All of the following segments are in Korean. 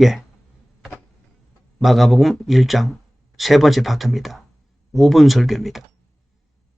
예. 마가복음 1장 세 번째 파트입니다. 5분 설교입니다.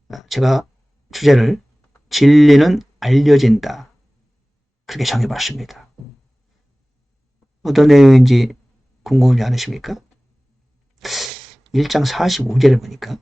아, 제가 주제를 진리는 알려진다. 그렇게 정해봤습니다. 어떤 내용인지 궁금하지 않으십니까? 1장 45절에 보니까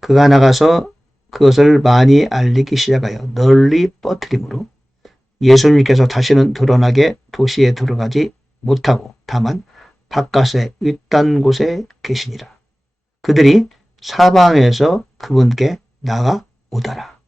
그가 나가서 그것을 많이 알리기 시작하여 널리 뻗트림으로 예수님께서 다시는 드러나게 도시에 들어가지 못하고 다만 바깥에 윗단 곳에 계시니라. 그들이 사방에서 그분께 나가 오더라.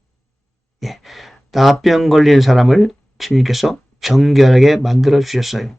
예. 나병 걸린 사람을 주님께서 정결하게 만들어 주셨어요.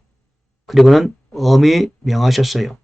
그리고는 엄히 명하셨어요.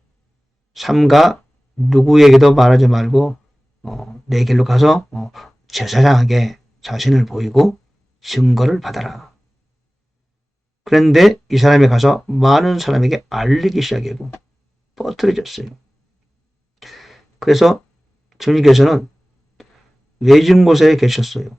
삼가 누구에게도 말하지 말고 어, 내 길로 가서 어, 제사장에게 자신을 보이고 증거를 받아라. 그런데 이 사람이 가서 많은 사람에게 알리기 시작하고 뻗어졌어요. 그래서 주님께서는 외진 곳에 계셨어요.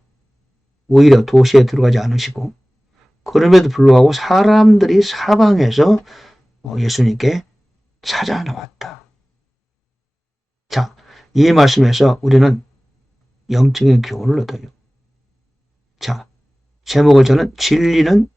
오히려 도시에 들어가지 않으시고 그럼에도 불구하고 사람들이 사방에서 어, 예수님께 찾아 나왔다. 자, 이 말씀에서 우리는 영적인 교훈을 얻어요. 자, 제목을 저는 진리는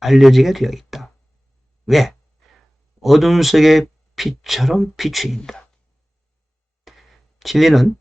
알려지게 되어 있다. 왜? 어둠 속의 빛처럼 비추인다. 진리는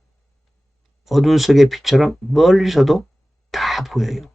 어둠 속의 빛처럼 멀리서도 다 보여요.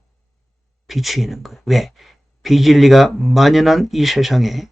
비추이는 거예요. 왜? 비진리가 만연한 이 세상에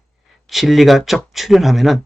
진리가 쩍 출현하면은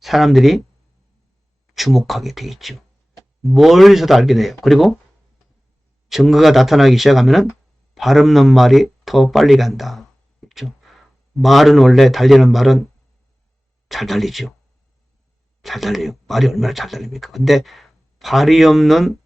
사람들이 주목하게 되겠죠. 멀리서도 알게 돼요. 그리고 증거가 나타나기 시작하면은 발음는 말이 더 빨리 간다. 말은 원래 달리는 말은 잘 달리죠. 잘 달려요. 말이 얼마나 잘 달립니까? 근데 발이 없는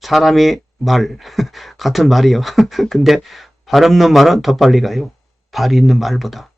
사람이 말, 같은 말이요. 근데 발 없는 말은 더 빨리 가요. 발이 있는 말보다.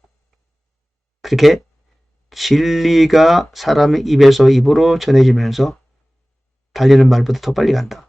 그렇게 진리가 사람의 입에서 입으로 전해지면서 달리는 말보다 더 빨리 간다.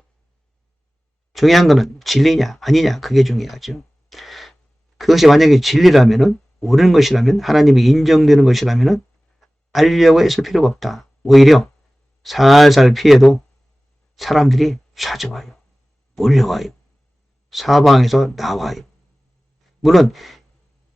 중요한 거는 진리냐 아니냐 그게 중요하죠. 그것이 만약에 진리라면은 옳은 것이라면 하나님이 인정되는 것이라면은 알려고 했을 필요가 없다. 오히려 살살 피해도 사람들이 찾아와요. 몰려와요. 사방에서 나와요. 물론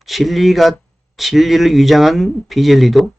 진리가 진리를 위장한 비진리도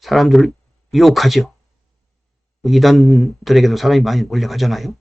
사람들을 유혹하죠. 이단들에게도 사람이 많이 몰려가잖아요.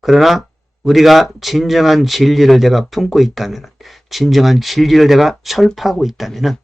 그러나 우리가 진정한 진리를 내가 품고 있다면, 진정한 진리를 내가 설파하고 있다면,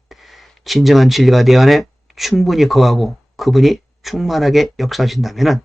진정한 진리가 내 안에 충분히 거하고 그분이 충만하게 역사하신다면,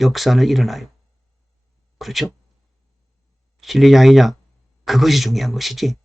역사는 일어나요. 그렇죠? 진리냐 아니냐 그것이 중요한 것이지.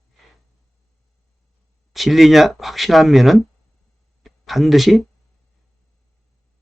진리냐 확실하면은 반드시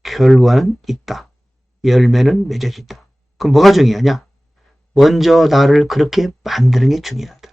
결과는 있다. 열매는 맺어진다. 그럼 뭐가 중요하냐? 먼저 나를 그렇게 만드는 게 중요하다.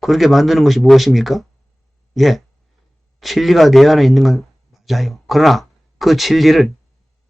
그렇게 만드는 것이 무엇입니까? 예. 진리가 내 안에 있는 건 맞아요. 그러나 그 진리를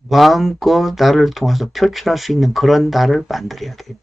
마음껏 나를 통해서 표출할 수 있는 그런 나를 만들어야 돼요.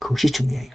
그것이 중요해요.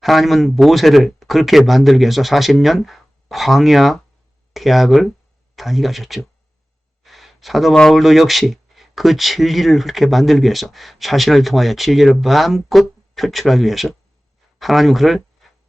하나님은 모세를 그렇게 만들기 위해서 40년 광야 대학을 다니게 하셨죠. 사도 바울도 역시 그 진리를 그렇게 만들기 위해서 자신을 통하여 진리를 마음껏 표출하기 위해서 하나님 그를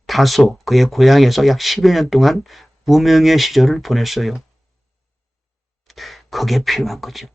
다소 그의 고향에서 약 10여 년 동안 무명의 시절을 보냈어요. 그게 필요한 거죠.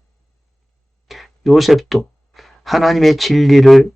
요셉도 하나님의 진리를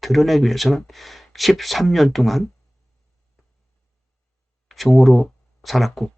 드러내기 위해서는 13년 동안 종으로 살았고,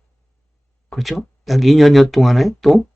그렇죠? 약 2년여 동안에 또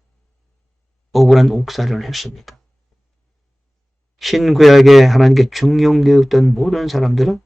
억울한 옥살이를 했습니다. 신구약에 하나님께 중용되었던 모든 사람들은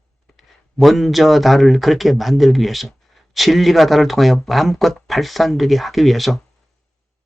먼저 나를 그렇게 만들기 위해서 진리가 나를 통하여 마음껏 발산되게 하기 위해서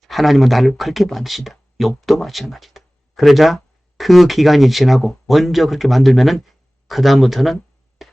하나님은 나를 그렇게 만드신다. 욥도 마찬가지다. 그러자 그 기간이 지나고 먼저 그렇게 만들면은 그 다음부터는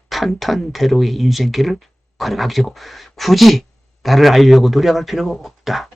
탄탄대로의 인생길을 걸어가게 되고 굳이 나를 알려고 노력할 필요가 없다.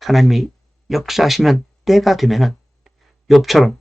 하나님이 역사하시면 때가 되면은 욥처럼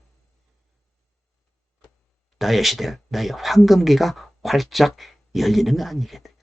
나의 시대, 나의 황금기가 활짝 열리는 거 아니겠느냐.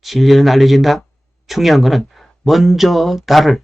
진리는 알려진다. 중요한 거는 먼저 나를,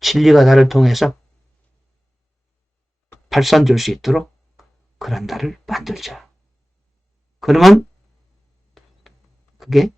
진리가 나를 통해서 발산될 수 있도록 그런 나를 만들자. 그러면 그게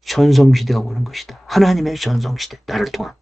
전성시대가 오는 것이다. 하나님의 전성시대, 나를 통한.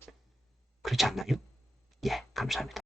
그렇지 않나요? 예, 감사합니다.